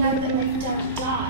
know that they've done died.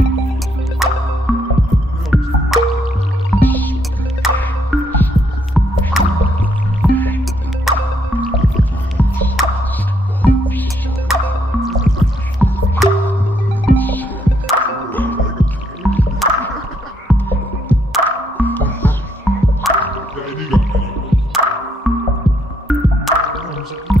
Música